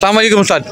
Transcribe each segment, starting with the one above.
अलैक्म उस्ताद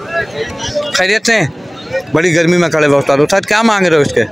खैरियत से? हैं बड़ी गर्मी में खड़े हुए उस्ताद। उस्ताद क्या मांग रहे हो इसके?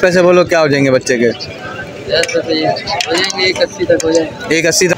पैसे बोलो क्या हो जाएँगे बच्चे के? एक अस्सी तक हो जाए एक अस्सी तक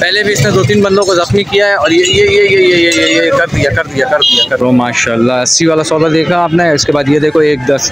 पहले भी इसने दो तीन बंदों को जख्मी किया है और ये ये ये ये ये ये ये, ये कर दिया कर दिया कर दिया करो माशाल्लाह अस्सी वाला सौदा देखा आपने? इसके बाद ये देखो एक दस।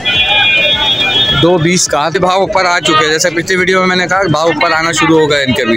दो बीस का भाव ऊपर आ चुके हैं? जैसे पिछली वीडियो में मैंने कहा, भाव ऊपर आना शुरू हो गए इनके भी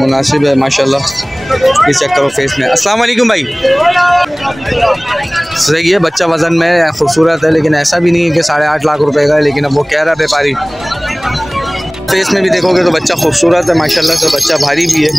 मुनासिब है, माशाल्लाह। इस चक्कर करो फेस में। अस्सलाम वालेकुम भाई। सही है, बच्चा वज़न में खूबसूरत है, लेकिन ऐसा भी नहीं है कि साढ़े आठ लाख रुपए का है, लेकिन अब वो कह रहा है, व्यापारी। फेस में भी देखोगे तो बच्चा खूबसूरत है माशाल्लाह से बच्चा भारी भी है।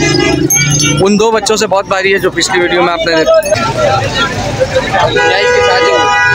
उन दो बच्चों से बहुत भारी है जो पिछली वीडियो में आपने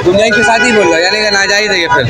दुनिया के साथ ही बोल रहा है यानी कि नाजायज है ये फिर।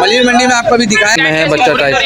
मलिर मंडी में आपका भी दिखाया। में है बच्चा टाइप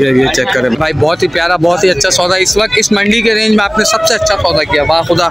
ये ये चेक करें भाई बहुत ही प्यारा बहुत ही अच्छा सौदा इस वक्त इस मंडी के रेंज में आपने सबसे अच्छा सौदा किया। वाह खुदा।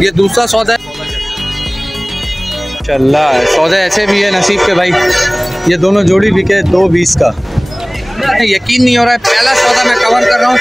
ये दूसरा सौदा है। चल्ला सौदे ऐसे भी है नसीब के भाई। ये दोनों जोड़ी बिके दो बीस का। यकीन नहीं हो रहा है। पहला सौदा मैं कवर कर रहा हूँ,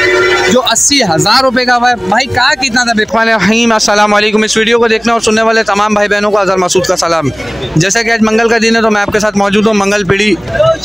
जो अस्सी हज़ार रुपये का हुआ है। भाई, कहा कितना था बिकवान? रहीम अस्सलाम इस वीडियो को देखने और सुनने वाले तमाम भाई बहनों को अजहर मसूद का सलाम। जैसा कि आज मंगल का दिन है तो मैं आपके साथ मौजूद हूँ मंगल पीढ़ी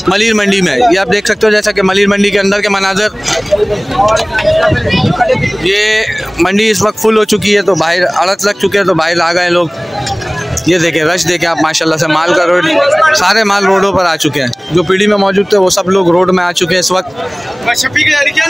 मलिर मंडी में। ये आप देख सकते हो, जैसा कि मलिर मंडी के अंदर के मनाजर। ये मंडी इस वक्त फुल हो चुकी है तो बाहर अड़त लग चुके हैं तो बाहर आ गए लोग। ये देखें रश देखें आप, माशाल्लाह से माल का रोड, सारे माल रोडों पर आ चुके हैं। जो पीढ़ी में मौजूद थे, वो सब लोग रोड में आ चुके हैं इस वक्त।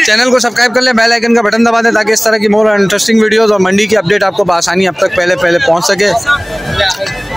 चैनल को सब्सक्राइब कर लें बेल आइकन का बटन दबा दें, ताकि इस तरह की मोर इंटरेस्टिंग वीडियोस और मंडी की अपडेट आपको बसानी अब तक पहले पहले पहुँच सके।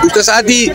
उसके साथ ही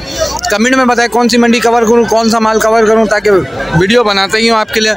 कमेंट में बताएँ, कौन सी मंडी कवर करूँ, कौन सा माल कवर करूँ, ताकि वीडियो बनाते ही हूँ आपके लिए।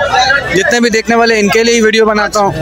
जितने भी देखने वाले इनके लिए ही वीडियो बनाता हूँ।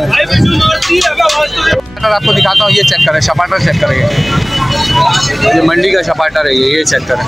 आपको दिखाता हूँ ये चेक करें शपाटर चेक करें। ये। मंडी का शपाटर है ये ये चेक करें।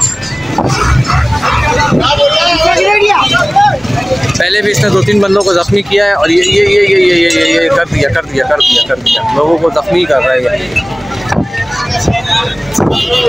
पहले भी इसने दो तीन बंदों को जख्मी किया है और ये ये ये ये ये ये ये, ये कर दिया कर दिया कर दिया कर दिया। लोगों को जख्मी कर रहा है ये।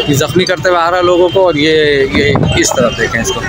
ये जख्मी करते हुए आ रहा लोगों को और ये ये इस तरफ़ देखें इसको।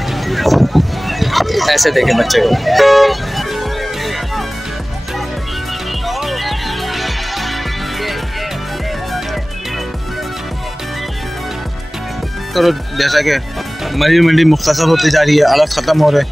ऐसे देखें बच्चे को। करो, जैसा कि मरी मंडी मुख्तसर होती जा रही है आलत ख़त्म हो रहे।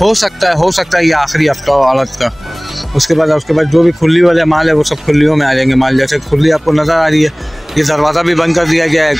हो सकता है, हो सकता है ये आखिरी हफ़्ता हो आलत का। उसके बाद उसके बाद जो भी खुली वाले माल है, वो सब खुलियों में आ जाएँगे माल। जैसे खुली आपको नज़र आ रही है, ये दरवाज़ा भी बंद कर दिया गया है।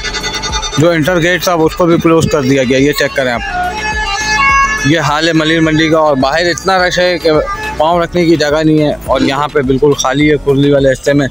जो इंटर गेट था, उसको भी क्लोज कर दिया गया ये चेक करें आप। ये हाल है मलिर मंडी का और बाहर इतना रश है कि पाँव रखने की जगह नहीं है और यहाँ पे बिल्कुल खाली है खुरली वाले हिस्से में।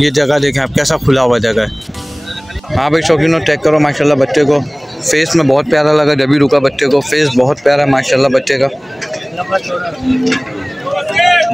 ये जगह देखें आप, कैसा खुला हुआ जगह है। हाँ भाई, शौकीनों चेक करो, माशाल्लाह बच्चे को। फेस में बहुत प्यारा लगा, जब भी रुका बच्चे को। फेस बहुत प्यारा है, माशाल्लाह बच्चे का।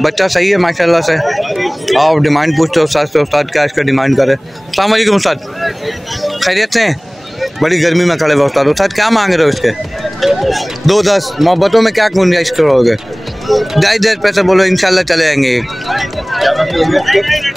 बच्चा सही है, माशाल्लाह से। आओ डिमांड पूछते हो, उस्ताद से, उस्ताद क्या इसका डिमांड करे अलैक्म उस्ताद। खैरियत से? हैं बड़ी गर्मी में खड़े हुए उस्ताद। उस्ताद, क्या मांग रहे हो इसके? दो दस, मोहब्बतों में क्या गुंजाइश करोगे? जायज़ जायज़ पैसे बोलो, इंशाल्लाह चले जाएँगे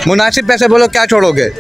मुनासिब पैसे बोलो, क्या छोड़ोगे?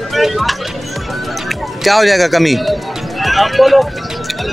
क्या हो जाएगा कमी?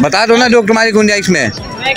बता दो ना जो तुम्हारी गुंजाइश में। है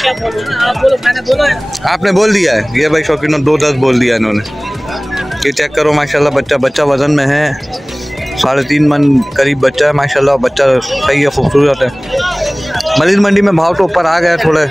आपने बोल दिया है। ये भाई शौकीनों दो दस बोल दिया इन्होंने। ये चेक करो, माशाल्लाह बच्चा बच्चा वज़न में है। साढ़े तीन मन करीब बच्चा है, माशाल्लाह बच्चा सही है, खूबसूरत है। मरीज़ मंडी में भाव तो ऊपर आ गया थोड़े,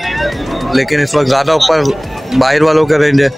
लेकिन इस वक्त ज़्यादा ऊपर बाहर वालों का रेंज है।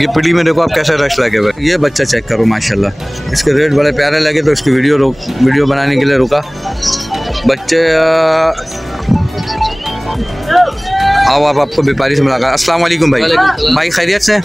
ये पीढ़ी में देखो आप कैसे रश लगे हुए। ये बच्चा चेक करो माशाल्लाह। इसके रेट बड़े प्यारे लगे तो इसकी वीडियो रोक वीडियो बनाने के लिए रुका। बच्चे आओ आप आपको व्यापारी से मुलाकात। अस्सलाम वालेकुम भाई। भाई खैरियत से?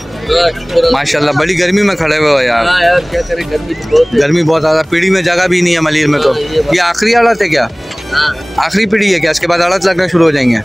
माशाल्लाह बड़ी गर्मी में खड़े हुए हो यार। हाँ यार क्या करें गर्मी तो बहुत गर्मी बहुत ज़्यादा पीढ़ी में जगह भी नहीं है मलिर में तो। ये आखिरी आड़त है क्या? हाँ। आखिरी पीढ़ी है क्या? इसके बाद आड़त लगना शुरू हो जाएँगे।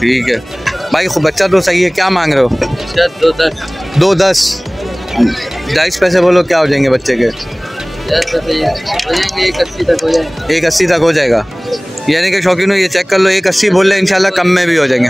ठीक है। भाई खूब बच्चा तो सही है क्या मांग रहे हो? दो दस। दो दस। ढाई पैसे बोलो क्या हो जाएँगे बच्चे के? दस एक अस्सी तक हो जाएँगे। यानी कि शौकीन हो ये चेक कर लो एक अस्सी बोल रहे इंशाल्लाह कम में भी हो जाएँगे।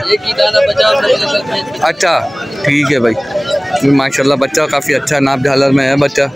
अच्छा ठीक है भाई। माशाल्लाह बच्चा काफ़ी अच्छा नाप झालर में है बच्चा।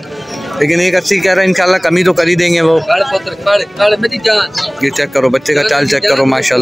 लेकिन एक अस्सी कह रहे हैं इनशाला कमी तो कर ही देंगे वो। काले पुत्र काले काले मेरी जान ये चेक करो बच्चे का चाल चेक करो माशा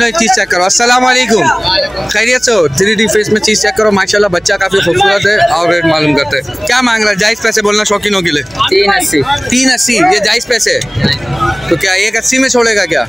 एक चीज़ चेक करो। अस्सलाम वालेकुम। खैरियत से हो। थ्री डी फेस में चीज़ चेक करो माशाल्लाह बच्चा काफ़ी खूबसूरत है और रेट मालूम करते हैं। क्या मांग रहा है? जायज़ पैसे बोलना शौकीनों के लिए। तीन अस्सी। तीन अस्सी ये जायज़ पैसे? है तो क्या एक अस्सी में छोड़ेगा क्या?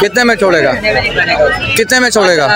कितने में छोड़ेगा? कितने में छोड़ेगा?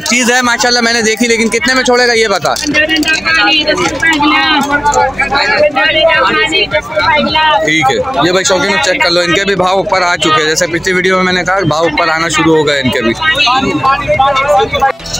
चीज़ है, माशाल्लाह, मैंने देखी, लेकिन कितने में छोड़ेगा ये बता। ठीक है। ये भाई शौकीन चेक कर लो, इनके भी भाव ऊपर आ चुके हैं। जैसे पिछली वीडियो में मैंने कहा, भाव ऊपर आना शुरू हो गए इनके भी।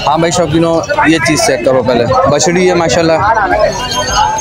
हाँ भाई शौकीनों, ये चीज़ चेक करो पहले। बछड़ी है, माशाल्लाह।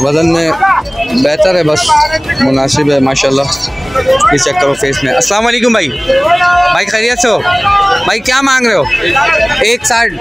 वज़न में बेहतर है, बस। मुनासिब है, माशाल्लाह। ये चेक करो फेस में अस्सलाम वालेकुम भाई। भाई खैरियत से हो? भाई क्या मांग रहे हो? एक साठ।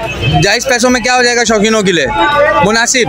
जायज़ पैसों में क्या हो जाएगा शौकीनों के लिए? मुनासिब?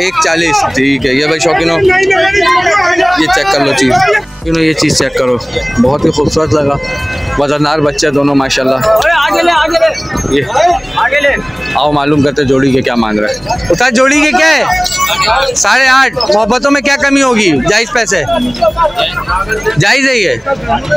एक चालीस। ठीक है ये भाई शौकीनों। ये चेक कर लो चीज़। शौकीनों ये चीज़ चेक करो। बहुत ही खूबसूरत लगा। वजनदार बच्चे दोनों माशाल्लाह। ये। आओ मालूम करते जोड़ी के क्या मांग रहे हैं। उस्ताद जोड़ी के क्या है? साढ़े आठ। मोहब्बतों में क्या कमी होगी? जायज़ पैसे। जायज़ है ये।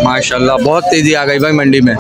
माशाल्लाह, बहुत तेज़ी आ गई भाई मंडी में।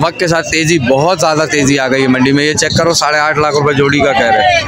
वक्त के साथ तेज़ी, बहुत ज़्यादा तेज़ी आ गई है मंडी में। ये चेक करो, साढ़े आठ लाख रुपए जोड़ी का कह रहे हैं।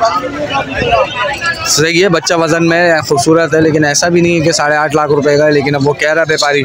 सही है, बच्चा वज़न में खूबसूरत है, लेकिन ऐसा भी नहीं है कि साढ़े आठ लाख रुपए का है, लेकिन अब वो कह रहा है व्यापारी।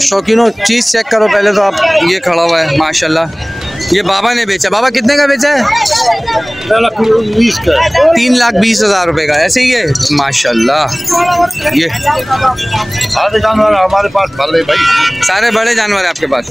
शौकीनों चीज़ चेक करो, पहले तो आप ये खड़ा हुआ है, माशाल्लाह। ये बाबा ने बेचा। बाबा कितने का बेचा है? तीन लाख बीस हज़ार रुपए का। ऐसे ही है? माशाल्लाह। ये। सारे जानवर हमारे पास भले भाई। सारे बड़े जानवर है आपके पास?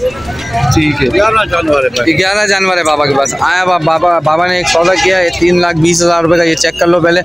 ठीक है। ग्यारह जानवर है ग्यारह जानवर है बाबा के पास। आया बा, बाबा बाबा ने एक सौदा किया है। तीन लाख बीस हज़ार रुपए का। ये चेक कर लो पहले।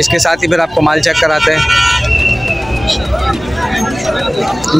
इसके साथ ही फिर आपको माल चेक कराते हैं।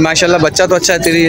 माशाल्लाह बच्चा तो अच्छा है तेरी।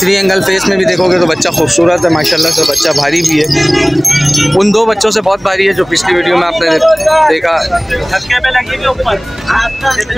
थ्री एंगल फेस में भी देखोगे तो बच्चा खूबसूरत है माशाल्लाह से बच्चा भारी भी है। उन दो बच्चों से बहुत भारी है जो पिछली वीडियो में आपने देखा।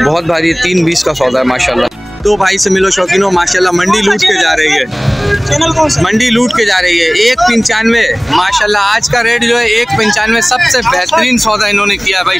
बहुत भारी है तीन बीस का सौदा है माशाल्लाह। दो भाई से मिलो शौकीनों माशाल्लाह मंडी लूट के जा रही है। मंडी लूट के जा रही है। एक पंचानवे माशाल्लाह आज का रेट जो है एक पंचानवे सबसे बेहतरीन सौदा इन्होंने किया भाई।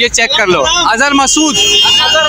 ये चेक कर लो। अजहर मसूद।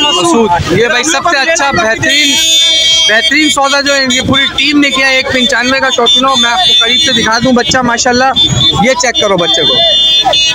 मसूद। ये भाई सबसे अच्छा बेहतरीन बेहतरीन सौदा जो है इनकी पूरी टीम ने किया एक पंचानवे का शौकीनों मैं आपको करीब से दिखा दूँ बच्चा माशाल्लाह ये चेक करो बच्चे को।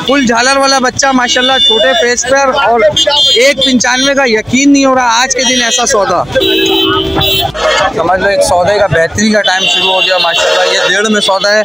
फुल झालर वाला बच्चा माशाल्लाह छोटे फेस पर और एक पंचानवे का यकीन नहीं हो रहा आज के दिन ऐसा सौदा। समझ लो, एक सौदे का बेहतरी का टाइम शुरू हो गया, माशाल्लाह, ये डेढ़ में सौदा है।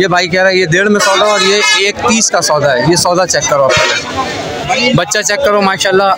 ये भाई कह रहा है, ये डेढ़ में सौदा और ये एक तीस का सौदा है। ये सौदा चेक करो आप पहले। बच्चा चेक करो, माशाल्लाह।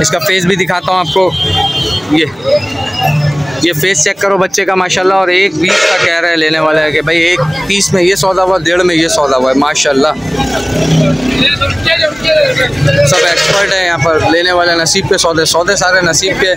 इसका फेस भी दिखाता हूँ आपको। ये। ये फेस चेक करो बच्चे का, माशाल्लाह, और एक बीस का कह रहे हैं लेने वाले हैं कि भाई एक तीस में ये सौदा हुआ, डेढ़ में ये सौदा हुआ है, माशाल्लाह। सब एक्सपर्ट है यहाँ पर, लेने वाले नसीब के सौदे सौदे सारे नसीब के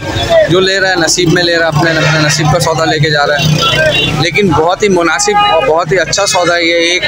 जो ले रहा है, नसीब में ले रहा है, अपने अपने नसीब का सौदा लेके जा रहा है। लेकिन बहुत ही मुनासिब और बहुत ही अच्छा सौदा है ये, एक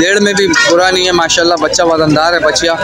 डेढ़ में भी बुरा नहीं है, माशाल्लाह, बच्चा वजनदार है बच्चिया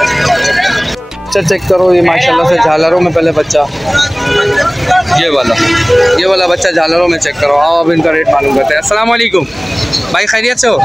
बच्चा चेक करो ये माशाल्लाह से झालरों में पहले बच्चा। ये वाला ये वाला बच्चा झालरों में चेक करो। आओ अब इनका रेट मालूम करते हैं। अस्सलाम वालेकुम। भाई खैरियत से हो?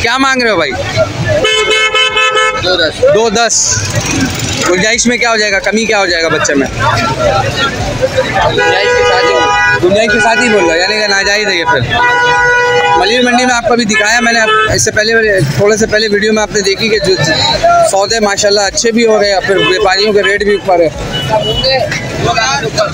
क्या मांग रहे हो भाई? दो दस। दो दस। गुंजाइश में क्या हो जाएगा? कमी क्या हो जाएगा बच्चे में? जायज़ के साथ ही गुंजाइश के साथ ही बोल रहा है यानी कि नाजायज़ है ये फिर। मलिर मंडी में आपको अभी दिखाया मैंने इससे पहले थोड़े से पहले वीडियो में आपने देखी कि जो सौदे माशाल्लाह अच्छे भी हो रहे हैं फिर व्यापारियों के रेट भी ऊपर है।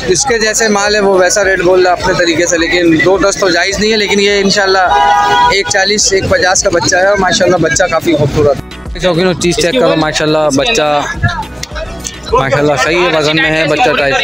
जिसके जैसे माल है वो वैसा रेट बोल रहा है अपने तरीके से लेकिन दो दस तो जायज़ नहीं है लेकिन ये इंशाल्लाह एक चालीस एक पचास का बच्चा है और माशाल्लाह बच्चा काफ़ी खूबसूरत। शौकीन चीज़ चेक करो माशाल्लाह बच्चा माशाल्लाह सही है वज़न में है बच्चा टाइप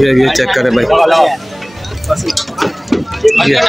ये ये चेक करे भाई। ये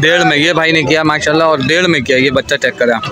डेढ़ में ये भाई ने किया माशाल्लाह और डेढ़ में किया ये बच्चा चेक करे। आप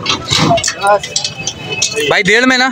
भाई डेढ़ में ना?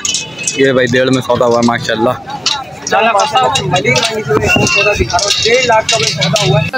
ये भाई डेढ़ में सौदा हुआ माशाल्लाह।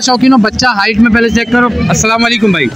शौकीनों बच्चा हाइट में पहले चेक करो। अस्सलाम वालेकुम भाई।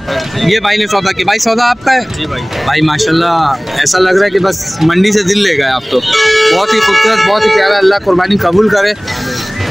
ये भाई ने सौदा किया। भाई सौदा आपका है? जी भाई। भाई माशाल्लाह ऐसा लग रहा है कि बस मंडी से दिल ले गए आप तो। बहुत ही खूबसूरत बहुत ही प्यारा अल्लाह कुर्बानी कबूल करे।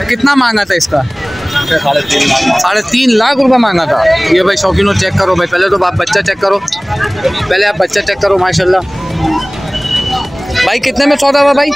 कितना मांगा था इसका? साढ़े तीन लाख रुपए मांगा था। ये भाई शौकीनों चेक करो भाई, पहले तो आप बच्चा चेक करो। पहले आप बच्चा चेक करो, माशाल्लाह। भाई, कितने में सौदा हुआ भाई?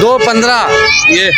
दो पंद्रह। ये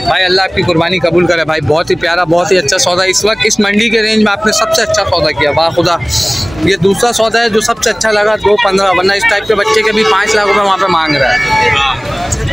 भाई अल्लाह आपकी कुर्बानी कबूल करे भाई। बहुत ही प्यारा बहुत ही अच्छा सौदा इस वक्त इस मंडी के रेंज में आपने सबसे अच्छा सौदा किया। वाह खुदा। ये दूसरा सौदा है जो सबसे अच्छा लगा दो पंद्रह वरना इस टाइप के बच्चे के भी पाँच लाख रुपये वहाँ पे मांग रहा है।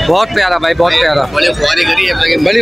बहुत प्यारा भाई बहुत प्यारा। बड़ी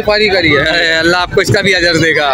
ख्वारी करी है अरे अल्लाह आपको इसका भी अजर देगा।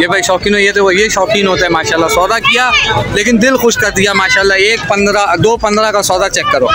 ये भाई शौकीन हो ये तो ये शौकीन होते हैं माशाल्लाह। सौदा किया लेकिन दिल खुश कर दिया माशाल्लाह। एक पंद्रह दो पंद्रह का सौदा चेक करो।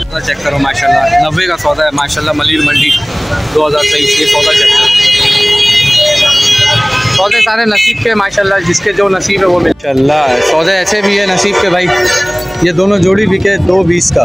सौदा चेक करो माशाल्लाह। नब्बे का सौदा है माशाल्लाह मलिर मंडी दो हज़ार तेईस ये सौदा चेक करो। सौदे सारे नसीब के माशाल्लाह जिसके जो नसीब है वो माशाल्लाह सौदे ऐसे भी है नसीब के भाई। ये दोनों जोड़ी बिके दो बीस का।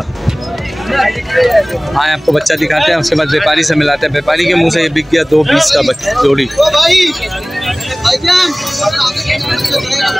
हाँ आपको बच्चा दिखाते हैं उसके बाद व्यापारी से मिलाते हैं। व्यापारी के मुँह से ये बिक गया दो बीस का बच्चा जोड़ी।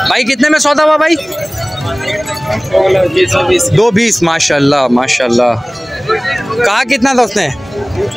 भाई कितने में सौदा हुआ भाई? दो बीस माशा माशा कहा कितना था उसने?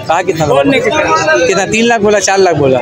कहा कितना कितना तीन लाख बोला चार लाख बोला?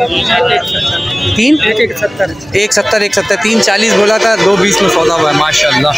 तीन? एक सत्तर। एक सत्तर तीन चालीस बोला था दो बीस में सौदा हुआ है माशाल्लाह।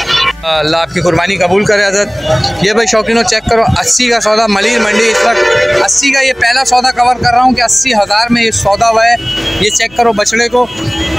अल्लाह आपकी कुर्बानी कबूल करे हज़रत। ये भाई शौकीनों चेक करो अस्सी का सौदा मलिर मंडी इस वक्त अस्सी का ये पहला सौदा कवर कर रहा हूँ कि अस्सी हज़ार में ये सौदा हुआ है। ये चेक करो बछड़े को।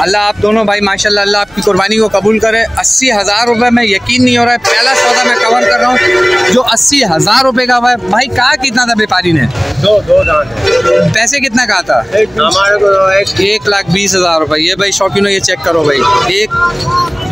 अल्लाह आप दोनों भाई माशाल्लाह अल्लाह आपकी कुर्बानी को कबूल करे। अस्सी हज़ार रुपये में यकीन नहीं हो रहा है पहला सौदा मैं कवर कर रहा हूँ जो अस्सी हज़ार रुपये का हुआ है। भाई कहा कितना था व्यापारी ने? दो दो दान पैसे कितना कहा था? हमारे को एक एक लाख बीस हज़ार रुपये ये भाई शौकीनों ये चेक करो भाई। एक,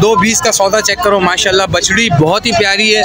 दो बीस का सौदा चेक करो, माशाल्लाह, बछड़ी बहुत ही प्यारी है।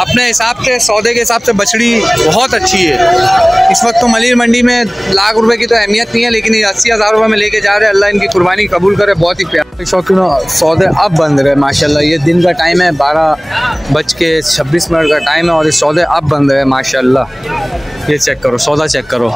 अपने हिसाब से, सौदे के हिसाब से बछड़ी बहुत अच्छी है। इस वक्त तो मलिर मंडी में लाख रुपए की तो अहमियत नहीं है, लेकिन ये अस्सी हज़ार रुपये में लेके जा रहे हैं। अल्लाह इनकी कुर्बानी कबूल करे, बहुत ही प्यारे। शौकीनों सौदे अब बंद रहे, माशाल्लाह। ये दिन का टाइम है, बारह बज के छब्बीस मिनट का टाइम है और ये सौदे अब बंद रहे, माशाल्लाह। ये चेक करो, सौदा चेक करो।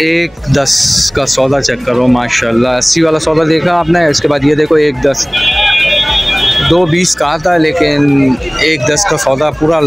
एक दस का सौदा चेक करो, माशाल्लाह। अस्सी वाला सौदा देखा आपने इसके बाद ये देखो एक दस, दो बीस कहा था, लेकिन एक दस का सौदा पूरा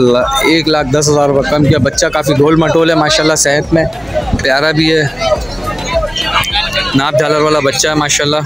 एक लाख दस हज़ार रुपये कम किया। बच्चा काफ़ी गोल मटोल है, माशाल्लाह, सेहत में। प्यारा भी है। नाप झालर वाला बच्चा है, माशाल्लाह।